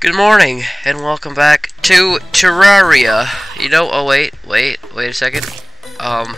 Good morning, and welcome back to Terraria. You know, oh wait, wait, wait a second. Um,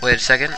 wait a second.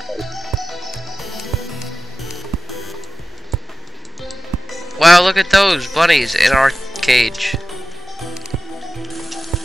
Wow, look at those bunnies in our cage.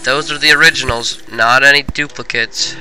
Those are the originals, not any duplicates.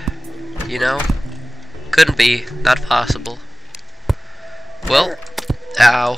You know? Couldn't be, not possible. Well, ow.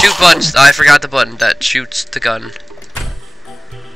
Shoot buttons. I forgot the button that shoots the gun.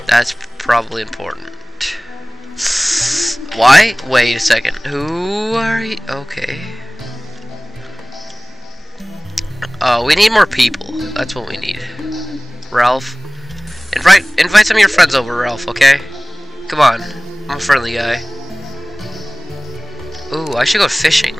That's probably important. Why? Wait a second. Who are you? Okay. Uh, we need more people. That's what we need. Ralph. Invite invite some of your friends over, Ralph, okay? Come on. I'm a friendly guy. Ooh, I should go fishing.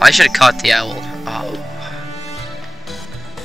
I should have caught the owl. Oh.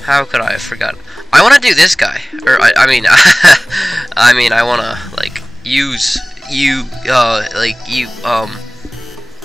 How could I have forgotten? I want to do this guy. Or, I, I mean, I mean, I want to, like, use you, uh, like, you, um,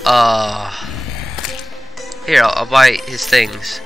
uh, here, I'll, I'll buy his things.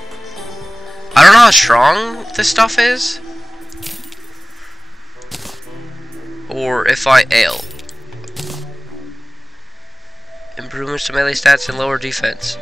I don't know how strong this stuff is. Or if I ale. Improvements to melee stats and lower defense.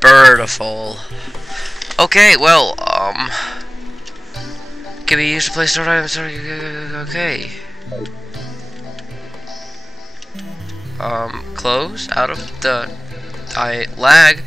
Birdiful. Okay, well, um... Can be used to place stored items. Okay. Um, close out of the... I... Lag.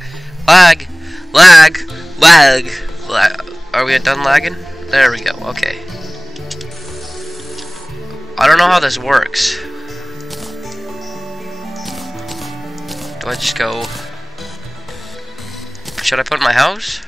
Lag. Lag. Lag. Lag. Are we done lagging? There we go. Okay. I don't know how this works. Do I just go... Should I put my house?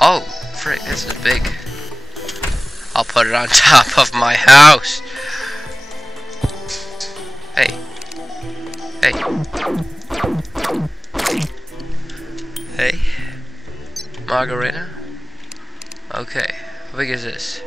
Oh, frick, this is big. I'll put it on top of my house. Hey. Hey. Hey. Margarita? Okay. How big is this?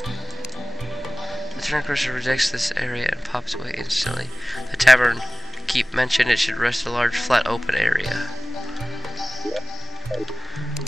The turn cursor rejects this area and pops away instantly. The tavern keep mentioned it should rest a large flat open area.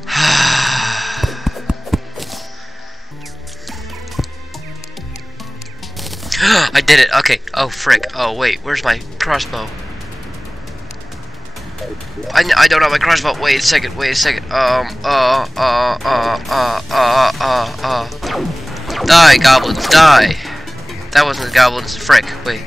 I did it. Okay. Oh, frick. Oh, wait. Where's my crossbow? I, I don't have my crossbow. Wait a second. Wait a second. Um. Uh. Uh. Uh. Uh. Uh. Uh. uh. Die, goblins. Die. That wasn't the goblins. Frick. Wait.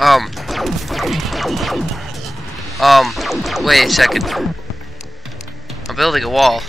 Um. Um. Wait a second. I'm building a wall.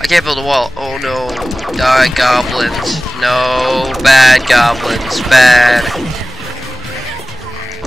I can't build a wall. Oh no. Die, goblins. No. Bad goblins. Bad.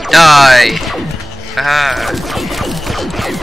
Die. Ah.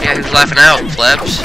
Yeah, who's laughing out, plebs?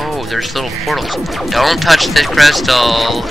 Oh, there's little portals. Don't touch the crystal.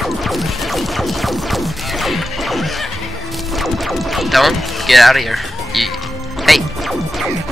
Don't. Get out of here. You, hey.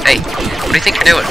Hey. What do you think you're doing?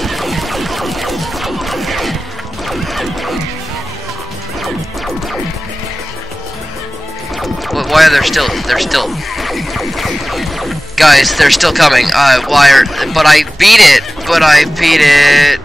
What, why are there still... They're still... Guys, they're still coming. Uh, why are... But I beat it! But I beat it!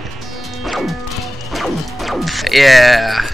Yeah.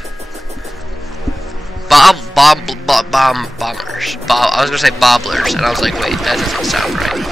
Bob, bob, bob, bomb, bombers. Bob, I was gonna say bobblers, and I was like, wait, that doesn't sound right.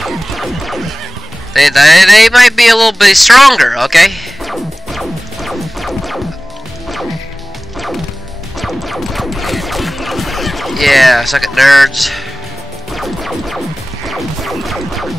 They, they, they might be a little bit stronger, okay? Yeah, suck it, nerds.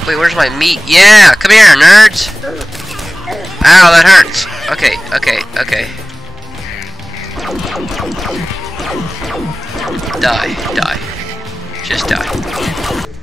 Wait, where's my meat? Yeah, come here, nerds. Ow, that hurts. Okay, okay, okay. Die, die. Just die.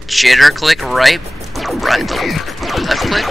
Jitter click right, right, left click?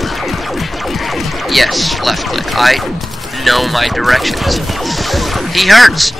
Yes, left click. I know my directions. He hurts!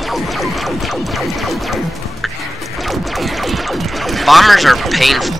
Bombers are painful.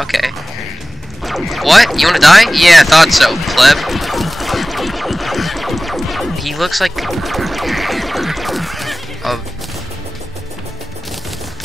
Okay. What? You wanna die? Yeah, I thought so, pleb. He looks like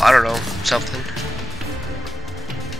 I don't know, something.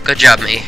Good job, me.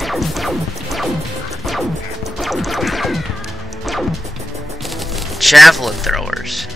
Javelin throwers.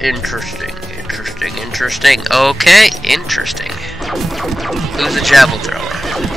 Interesting, interesting, interesting. Okay, interesting. Who's a javelin thrower?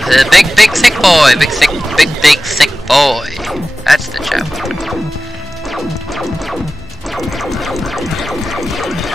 The big, big, thick boy. Big, thick, big, big, thick boy. That's the javelin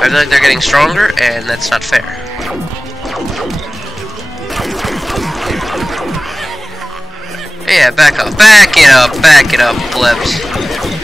I feel like they're getting stronger, and that's not fair. Yeah, back up. Back it up. Back it up, plebs.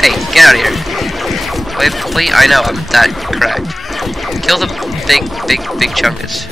Hey, get out of here. Wait, please. I know, I'm that correct. Kill the big, big, big chungus.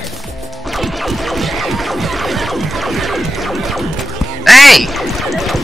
Hey!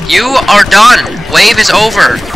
You are done! Wave is over!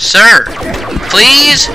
Sir! Please!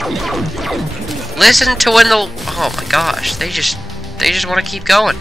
Listen to when the... Oh my gosh, they just... They just want to keep going.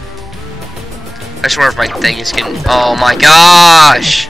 I swear if my thing is getting... Oh my gosh!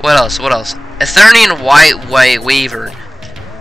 What else? What else? Etherian White White Weaver.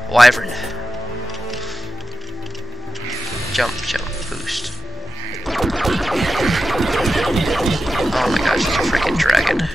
Wyvern. Jump, jump, boost. Oh my gosh, it's a freaking dragon.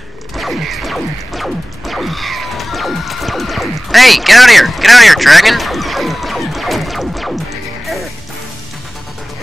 Hey, get out of here! Get out of here, dragon!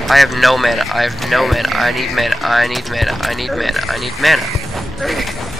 I have no mana. I have no mana. I need mana. I need mana. I need mana. I need mana.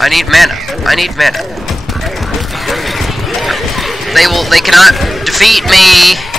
I need mana. I need mana. They will. They cannot defeat me.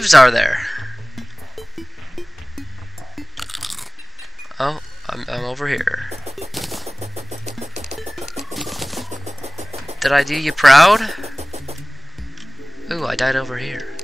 Are there? Oh, I'm, I'm over here. Did I do you proud? Ooh, I died over here.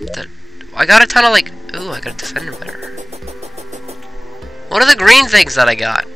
That, I got a ton of like, ooh, I got a defender better. What are the green things that I got?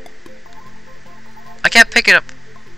I kept picking up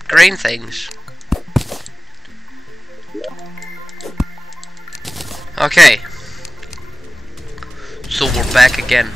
green things. Okay, so we're back again.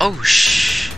Oh, shh.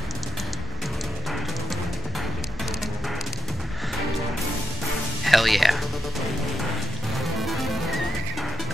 Hell yeah.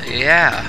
Yeah.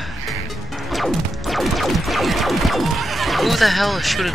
Who the hell is shooting?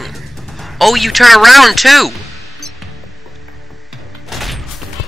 Oh, you turn around too!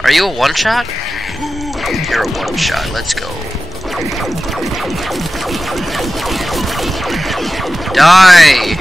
Are you a one-shot? You're a one-shot, let's go. Die!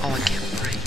Oh, I can't breathe.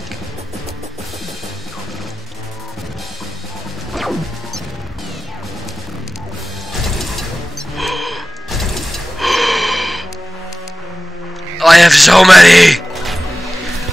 I have so many!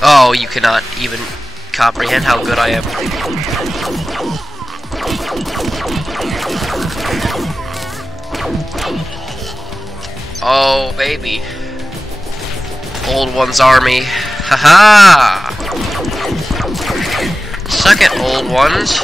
Oh, you cannot even comprehend how good I am. Oh, baby. Old One's army. Haha! -ha! Suck it, Old Ones.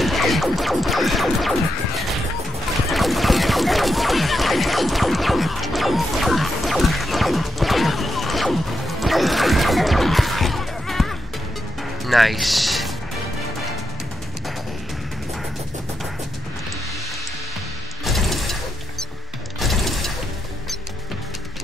Nice.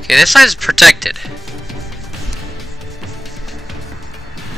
Okay, this side is protected.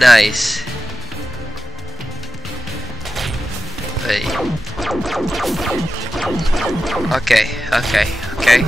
Nice. Hey. Okay, okay, okay.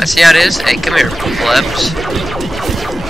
I see how it is. Hey, come here, plebs.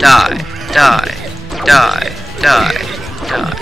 Die, die, die, die, die.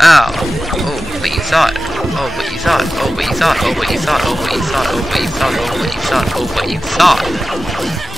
Ow. Oh, but you thought. Oh, but you thought. Oh, but you thought. Oh, but you thought. Oh, but you thought. Oh, but you thought. Oh, but you thought. Oh, but you thought. There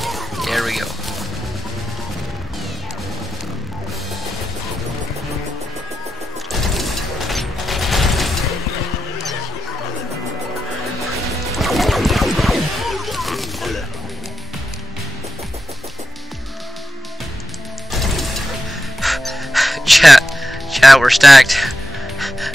Chat. Chat, we're stacked.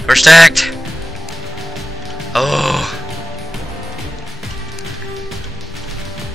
We're stacked. Oh.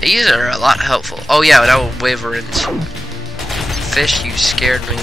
These are a lot helpful. Oh yeah, that was wyverns. Fish, you scared me.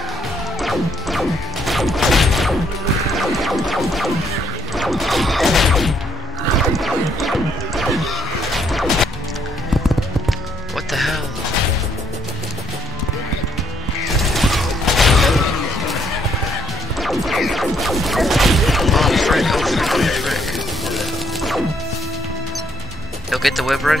Wyvern?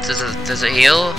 Does it, does it heal?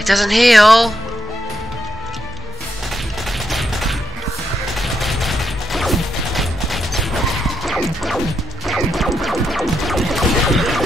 It doesn't heal!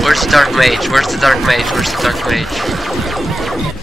Where's the dark mage? Where's the dark mage? Where's the dark mage?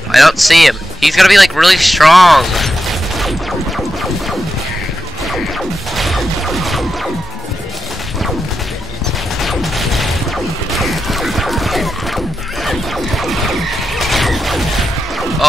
I don't see him. He's gonna be like really strong.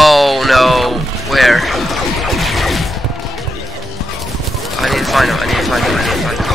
Oh no, where? I need to find him, I need to find him, I need to find him.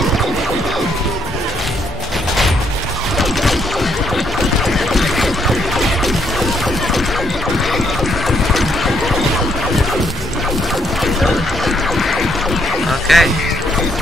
Okay.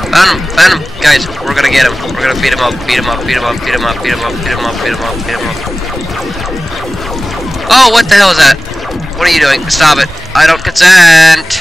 Found him, found him. Guys, we're gonna get him. We're gonna beat him up, beat him up, beat him up, beat him up, beat him up, beat him up, beat him up, beat him up. Oh, what the hell is that? What are you doing? Stop it. I don't consent.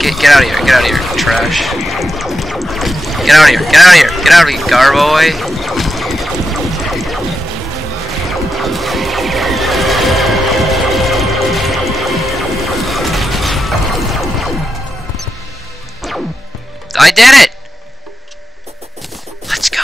Get, out of here, get out of here, trash. Get out of here, get out of here, get out of here, garboy. I did it! Let's go!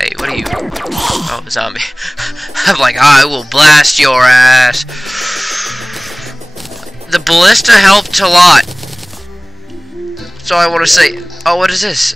Hey, what are you? Oh, zombie. I'm like, I will blast your ass. The ballista helped a lot. So I want to say, oh, what is this?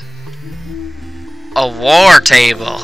A war table.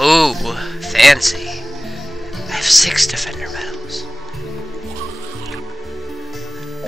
Ooh, fancy. I have six defender medals.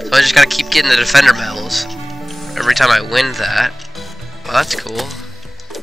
So I just gotta keep getting the defender medals every time I win that. Well, that's cool.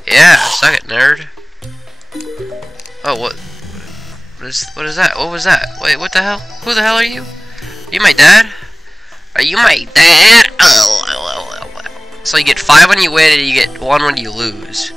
Yeah, suck it, nerd. Oh, what? What is, what is that? What was that? Wait, what the hell? Who the hell are you? You my dad? Are you my dad? Oh. So you get five when you win, and you get one when you lose.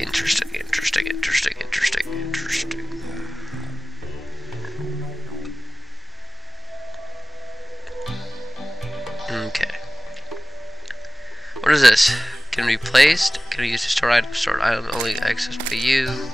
Interesting, interesting, interesting, interesting, interesting. Okay. What is this? Can be placed? Can be used to store items? Stored item only access by you.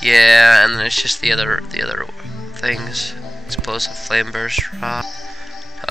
Yeah, and then it's just the other the other things. Explosive flame burst drop.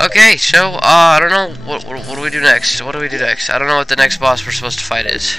Okay, so uh, I don't know what, what what do we do next? What do we do next? I don't know what the next boss we're supposed to fight is.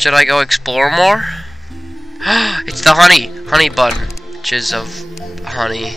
Should I go explore more? it's the honey honey bunches of honey.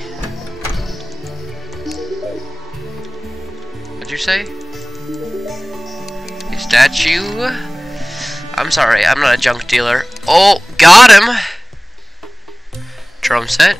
What'd you say? Statue? I'm sorry, I'm not a junk dealer. Oh, got him! Drum set?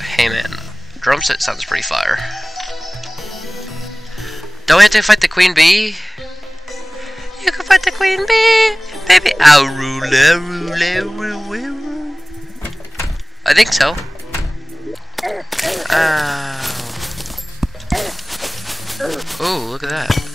Hey man, drum set sounds pretty fire. Don't we have to fight the queen bee? You can fight the queen bee, baby. I'll rule, rule, rule. I think so. Ooh, look at that.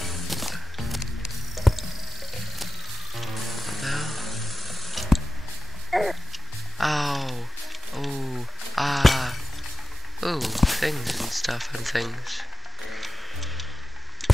Ow. Ooh. Ah. Ooh, things and stuff and things.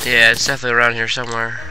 Yeah, it's definitely around here somewhere.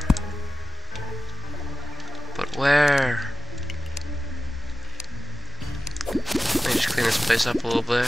But where? Let me just clean this place up a little bit.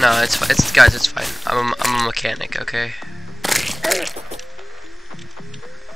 No, it's fine. It's guys, it's fine. I'm a, I'm a mechanic, okay?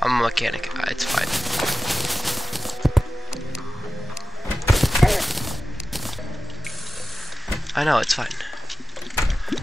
I'm a mechanic. Uh, It's fine. I know, it's fine.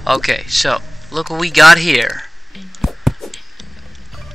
Okay, so, look what we got here.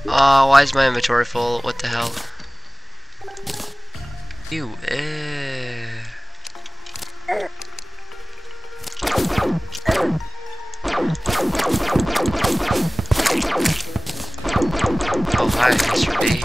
Uh, why is my inventory full? What the hell? You, eh. Oh, hi, Mr. B.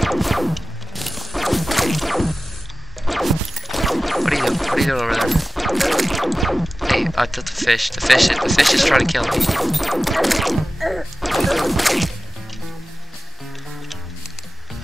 What are you doing? What are you doing over there? I thought the fish. The fish. is The fish is trying to kill me.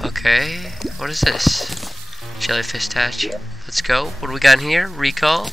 Okay, what is this? Jellyfish statue. Let's go. What do we got in here? Recall.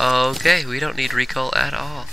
Okay, we don't need recall at all.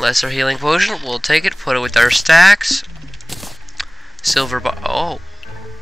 Lesser healing potion. We'll take it. Put it with our stacks. Silver bar. Oh,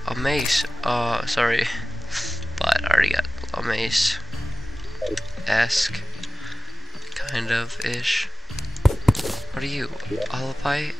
a mace. Uh, sorry, but I already got a mace. Esque, kind of ish. What are you? Alapite?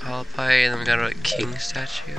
Alapite, and then we got a king statue.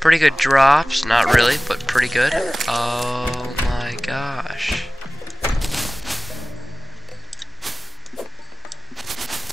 Pretty good drops, not really, but pretty good. Oh my gosh.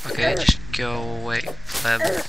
Okay, just go away, pleb.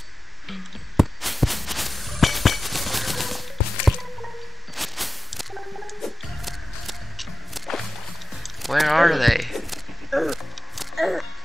Where are they?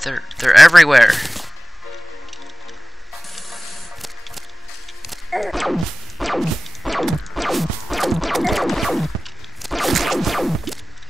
They're they're everywhere.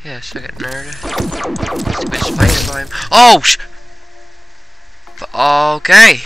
Yeah, suck it, nerd. Stupid spider slime. Oh! Sh okay.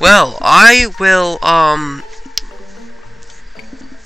Well, I will, um,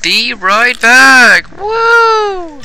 be right back. Woo!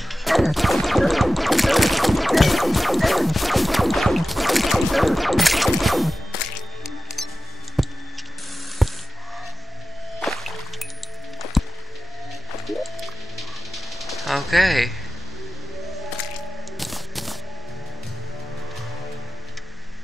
Okay.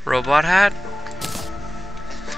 Robot hat?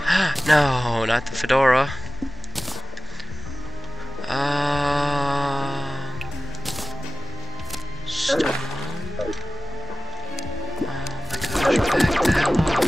no, not the fedora. Um, stone. Oh my gosh, back hell off.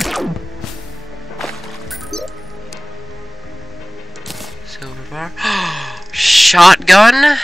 Silver bar. Shotgun?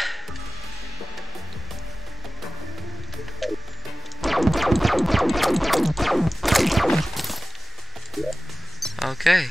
Okay.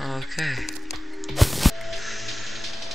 Okay.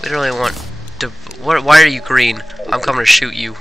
We don't really want to. What? Why are you green? I'm coming to shoot you.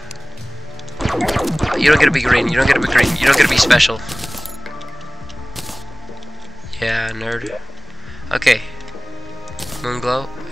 You don't get to be green. You don't get to be green. You don't get to be special.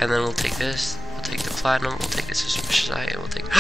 And then we'll take this. We'll take the platinum. We'll take this suspicious eye, and we'll take.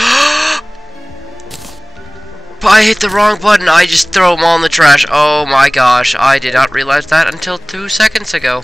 but I hit the wrong button. I just throw them all in the trash. Oh my gosh! I did not realize that until two seconds ago.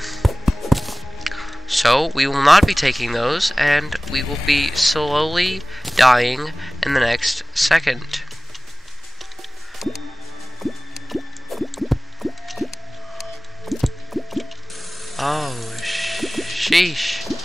So we will not be taking those, and we will be slowly dying in the next second. Oh, sheesh.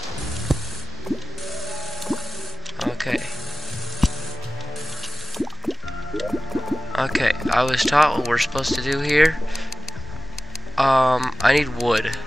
Okay. Okay, I was taught what we're supposed to do here. Um, I need wood.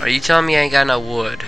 Are you telling me I ain't got no wood?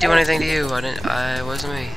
Do anything to you. I didn't. I wasn't me.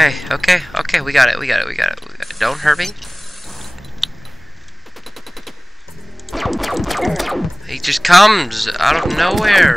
Okay, okay, okay, we got it, we got it, we got it. We got it. Don't hurt me. He just comes out of nowhere.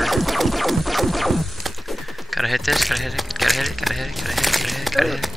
Gotta hit this, gotta hit it, gotta hit it, gotta hit it, gotta hit it, gotta hit it, gotta hit it.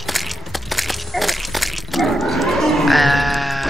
Ah.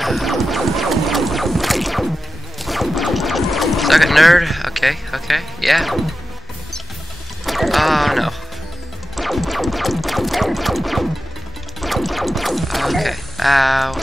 Suck it, nerd. Okay, okay, yeah. Oh, no. Okay. Ow.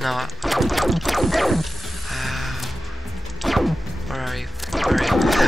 No. Where are you?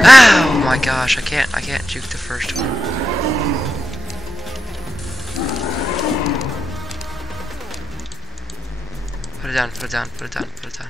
Oh my gosh, I can't I can't juke the first one. Down, it down, it down, it down.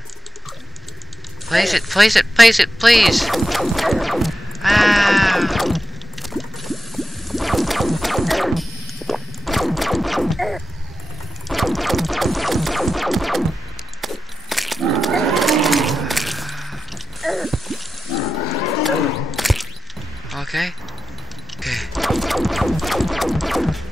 Place it, place it, place it, please!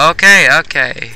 Okay, okay.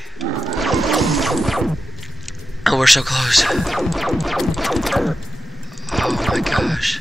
Oh, we're so close. Oh my gosh.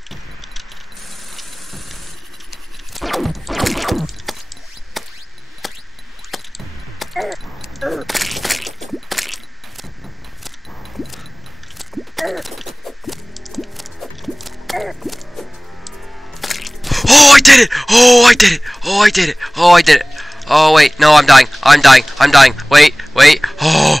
Did it! Oh, I did it! Oh, I did it! Oh, I did it! Oh, wait. No, I'm dying. I'm dying. I'm dying. Wait, wait. Oh!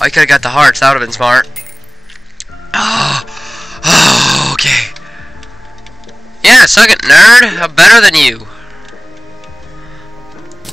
I could have got the hearts. That would have been smart. Oh. oh, okay. Yeah, suck it, nerd. I'm better than you.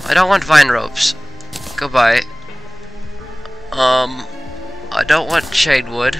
I don't want vine ropes. Goodbye. Um, I don't want shade wood.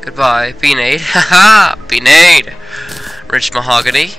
Goodbye. Beenade. Haha! Beenade! Rich mahogany.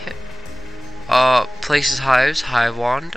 Uh, places hives. Hive wand.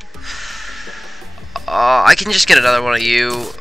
Uh, I can just get another one of you.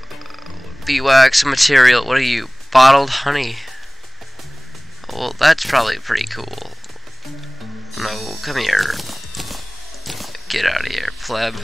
Beeswax material. What are you? Bottled honey. Well, that's probably pretty cool. No, come here. Get out of here, pleb.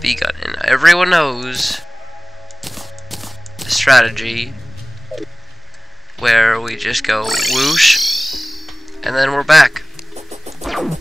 Bee gun. And everyone knows the strategy where we just go whoosh and then we're back. Ooh,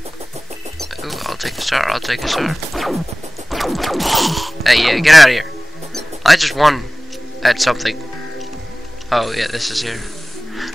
I'll take a star, I'll take a star. Hey, yeah, get out of here. I just won at something. Oh, yeah, this is here.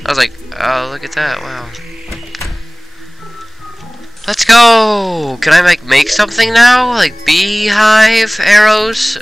I was like, oh, look at that, wow. Let's go! Can I make, make something now? Like beehive arrows?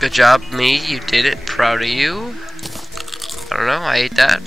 Good job, me. You did it. Proud of you. Don't know. I ate that.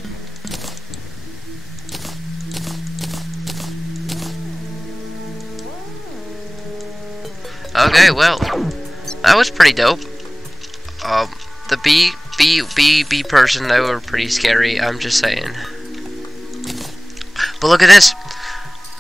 Okay, well, that was pretty dope. Um, the bee, bee, bee, bee person, they were pretty scary. I'm just saying. But look at this.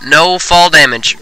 No fall damage.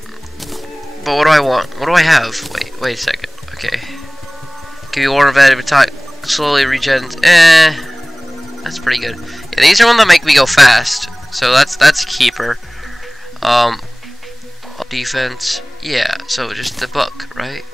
But what do I want? What do I have? Wait, wait a second. Okay. Give you one of attack. Slowly regens. Eh. That's pretty good. Yeah, these are one that make me go fast. So that's that's a keeper. Um defense. Yeah, so just the book, right?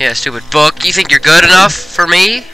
Yeah, stupid book. You think you're good enough for me?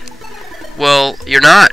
Well, you're not.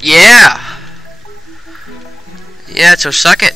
Yeah. Yeah, so suck it.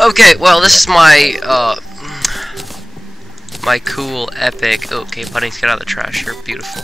Okay, well, this is my, uh, my cool, epic, okay, bunnies, get out of the trash, you're beautiful.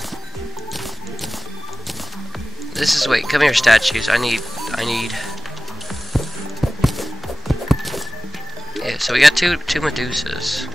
This is, wait, come here, statues, I need, I need, yeah, so we got two, two Medusas.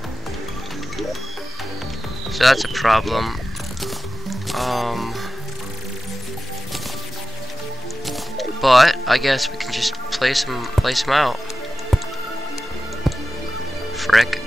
So that's a problem. Um, But I guess we can just place him place him out. Frick.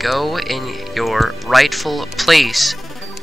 Go in your rightful place,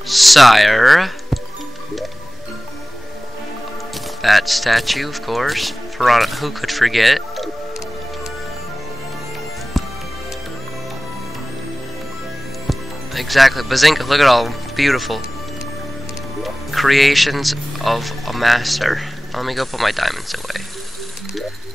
sire. That statue, of course. Piranha, who could forget? Exactly, Bazinga, look at all. Beautiful. Creations of a master. Let me go put my diamonds away.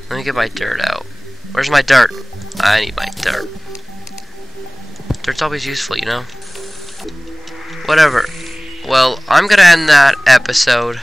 Let me get my dirt out. Where's my dirt? I need my dirt. Dirt's always useful, you know? Whatever. Well, I'm gonna end that episode.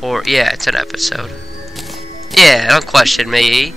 Or, yeah, it's an episode. Yeah, don't question me.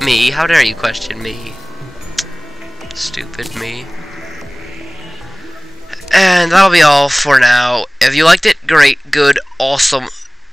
Me? How dare you question me? Stupid me. And that'll be all for now. If you liked it, great, good, awesome.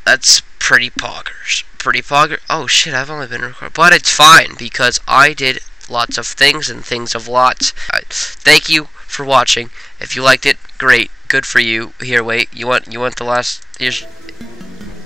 That's pretty poggers. Pretty pogger. Oh shit, I've only been recording. But it's fine because I did lots of things and things of lots. thank you for watching. If you liked it, great, good for you. Here, wait. You want you want the last? Here's.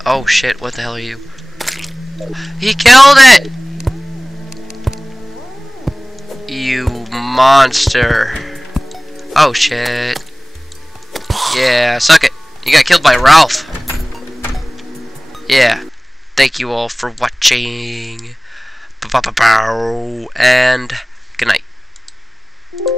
Oh shit! What the hell are you? He killed it! You monster. Oh shit. Yeah, suck it. You got killed by Ralph. Yeah. Thank you all for watching. And good night.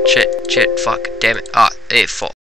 Shit, shit, fuck, damn it. Ah, it fall.